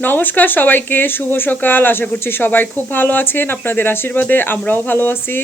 নমস্কার সবাইকে শুভ সকাল। আশা করছি সবাই খুব ভালো আছেন। আপনাদের আশীর্বাদে আমরাও ভালো আছি।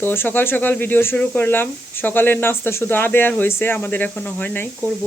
তো সকাল সকাল ভিডিও শুরু করলাম। সকালের নাস্তা শুধু আদেয়ার হয়েছে আমাদের এখনও হয় নাই করব।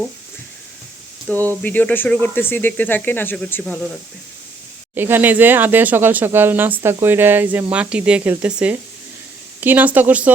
তো ভিডিওটা শুরু করতেছি দেখতে থাকেন আশা করছি ভালো লাগবে। এখানে যে আদেয়া সকাল সকাল নাস্তা কইরা এই যে মাটি দিয়ে খেলতেছে। কি নাস্তা করছ?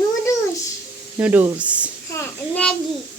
নুডলস। নুডলস।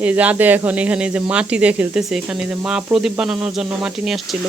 এই যে এখন এখানে যে মাটি দিয়ে খেলতেছে, এখানে যে মা প্রদীপ বানানোর জন্য মাটি নিয়ে আসছিল,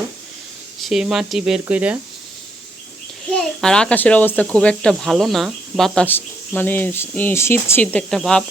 সেই মাটি বের হ্যাঁ আর আকাশের অবস্থা খুব একটা ভালো না, বাতাস মানে শীত শীত একটা ভাব।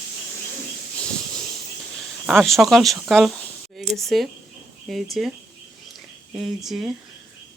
আর সকাল সকাল হয়ে গেছে, এই যে এই যে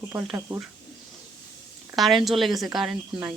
গোপাল ঠাকুর। কারেন্ট চলে গেছে, কারেন্ট নাই।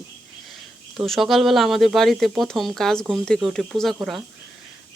তো সকালবেলা আমাদের বাড়িতে প্রথম কাজ ঘুম থেকে উঠে পূজা করা।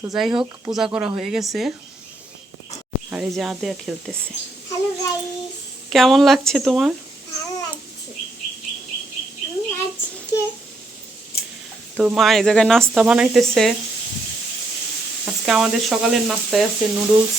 তো যাই হোক পূজা করা হয়ে গেছে। আর এই যে আদেয়া খেলতেছে। কেমন লাগছে তোমার? তো মা এই জায়গায় নাস্তা বানাইতেছে। আজকে আমাদের সকালের নাস্তায় আছে নুডলস।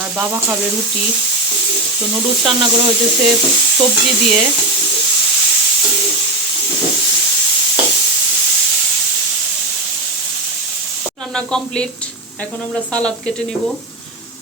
আর বাবা খাবে রুটি। তো নুডলস রান্না করা হইতেছে সবজি দিয়ে। রান্না কমপ্লিট এখন আমরা সালাদ কেটে নিব।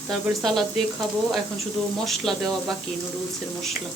তারপরে সালাদ দিয়ে খাব। এখন শুধু মশলা দেওয়া বাকি নুডলসের মশলা।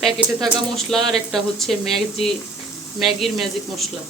প্যাকেটে থাকা মশলা আর একটা হচ্ছে ম্যাজি ম্যাগির ম্যাজিক মশলা।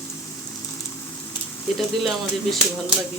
এটা দিলে আমাদের বেশি ভালো লাগে।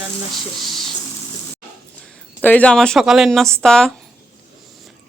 রান্না শেষ। তো এই যে আমার সকালের নাস্তা।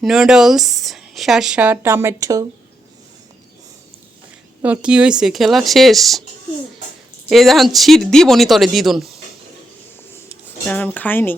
নুডলস শাসা টমেটো তোমার কি হয়েছে খেলা শেষ? এই যখন ছিট দিবনি তরে দিদুন। খাইনি।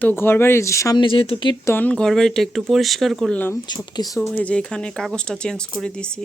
তো ঘরবাড়ির সামনে যেহেতু কীর্তন ঘরবাড়িটা একটু পরিষ্কার করলাম। সব কিছু এই যে এখানে কাগজটা চেঞ্জ করে দিছি।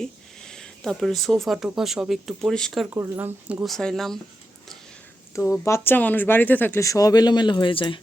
তারপরে সোফা টোফা সব একটু পরিষ্কার করলাম গুছাইলাম। তো বাচ্চা মানুষ বাড়িতে থাকলে সব এলোমেলো হয়ে যায়।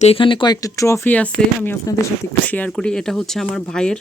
তো এখানে কয়েকটা ট্রফি আছে, আমি আপনাদের সাথে একটু শেয়ার করি। এটা হচ্ছে আমার ভাইয়ের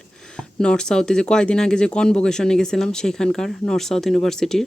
নর্থ সাউথে যে কয়েকদিন আগে যে কনভোকেশনে গেছিলাম সেইখানকার নর্থ সাউথ ইউনিভার্সিটির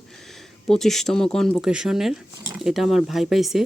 পঁচিশতম কনভোকেশনের এটা আমার ভাই পাইছে।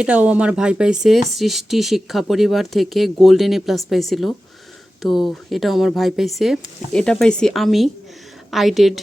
এটাও আমার ভাই পাইছে, সৃষ্টি শিক্ষা পরিবার থেকে গোল্ডেন এ প্লাস পাইছিল। তো এটাও আমার ভাই পাইছে। এটা পাইছি আমি আইটেড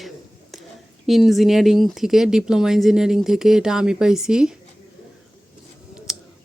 ইঞ্জিনিয়ারিং থেকে ডিপ্লোমা ইঞ্জিনিয়ারিং থেকে, এটা আমি পাইছি।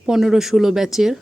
পনেরো ষোলো ব্যাচের।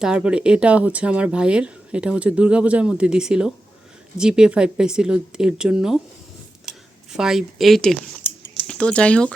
তারপরে এটা হচ্ছে আমার ভাইয়ের, এটা হচ্ছে দুর্গাপূজার মধ্যে দিছিল। জিপে ফাইভ পাইছিল এর জন্য ফাইভ এইটে তো যাই হোক,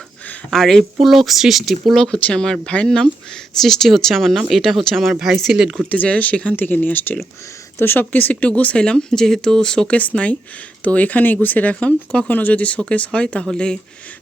আর এই পুলক সৃষ্টি, পুলক হচ্ছে আমার ভাইয়ের নাম, সৃষ্টি হচ্ছে আমার নাম, এটা হচ্ছে আমার ভাই সিলেট ঘুরতে যায়, সেখান থেকে নিয়ে আসছিল। তো সব কিছু একটু গুছাইলাম, যেহেতু শোকেস নাই, তো এখানেই গুছিয়ে রাখলাম কখনো যদি শোকেস হয় তাহলে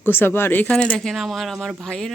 গুছাবো। আর এখানে দেখেন আমার আমার ভাইয়ের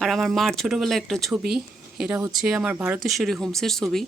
আর আমার মার ছোটোবেলায় একটা ছবি এটা হচ্ছে আমার ভারতেশ্বরী হোমসের ছবি।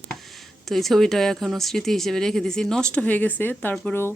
তো এই ছবিটা এখনও স্মৃতি হিসেবে রেখে দিয়েছি নষ্ট হয়ে গেছে তারপরেও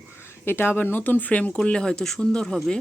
এটা আবার নতুন ফ্রেম করলে হয়তো সুন্দর হবে।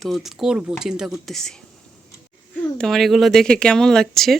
তো করব চিন্তা করতেছি। তোমার এগুলো দেখে কেমন লাগছে?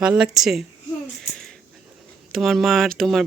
ভালো লাগছে। তোমার মার তোমার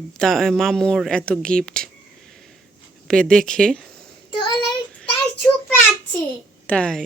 মামুর এত গিফট পে দেখে। তাই?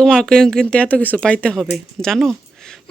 তোমার কিন্তু এত কিছু পাইতে হবে জানো?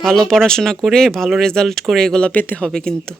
ভালো পড়াশোনা করে ভালো রেজাল্ট করে এগুলো পেতে হবে কিন্তু।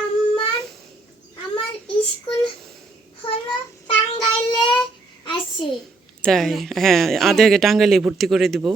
আমার আমার স্কুল হলো টাঙ্গাইলে আছে। তাই? হ্যাঁ আদেকে টাঙ্গাইলে ভর্তি করে দিব।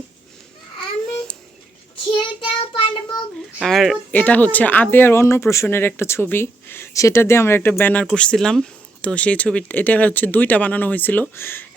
আর এটা হচ্ছে আদেয়ার অন্নপ্রাশনের একটা ছবি। সেটা দিয়ে আমরা একটা ব্যানার করছিলাম। তো সেই ছবি, এটা হচ্ছে দুইটা বানানো হয়েছিল।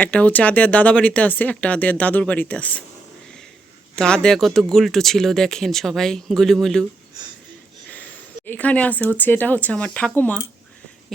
একটা হচ্ছে আদেয়ার দাদা বাড়িতে আছে, একটা আদেয়ার দাদুর বাড়িতে আছে। তো আদেয়া কত গুলটু ছিল, দেখেন সবাই, গুলুমুলু। এখানে আছে হচ্ছে, এটা হচ্ছে আমার ঠাকুমা।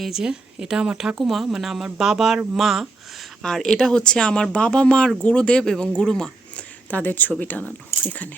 এই যে, এটা আমার ঠাকুমা মানে আমার বাবার মা। আর এটা হচ্ছে আমার বাবা মার গুরুদেব এবং গুরুমা, তাদের ছবি টানানো এখানে।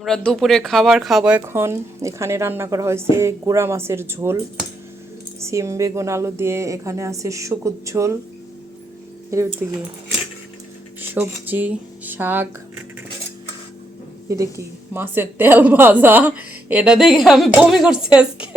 আমরা দুপুরে খাবার খাব এখন। এখানে রান্না করা হয়েছে গুড়া মাছের ঝোল। সিম, বেগুন, আলু দিয়ে এখানে আছে শুকুর ঝোল। এর দিকে সবজি, শাক। এটা কি? মাছের তেল ভাজা। এটা দেখে আমি বমি করছি আজকে।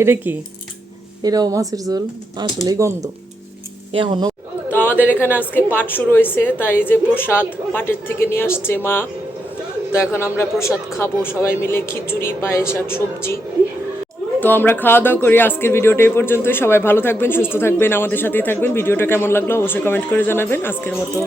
এটা কি? এটাও মাছের ঝোল। আসলেই গন্ধ। এখনও তো আমাদের এখানে আজকে পাট শুরু হয়েছে, তাই এই যে প্রসাদ পাটের থেকে নিয়ে আসছে মা। তো এখন আমরা প্রসাদ খাব সবাই মিলে, খিচুড়ি, পায়েস আর সবজি। তো আমরা খাওয়া দাওয়া করি আজকের ভিডিওটা এই পর্যন্তই সবাই ভালো থাকবেন, সুস্থ থাকবেন, আমাদের সাথেই থাকবেন। ভিডিওটা কেমন লাগল অবশ্যই কমেন্ট করে জানাবেন। আজকের মতো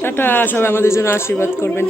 টাটা, সবাই আমাদের জন্য আশীর্বাদ করবেন।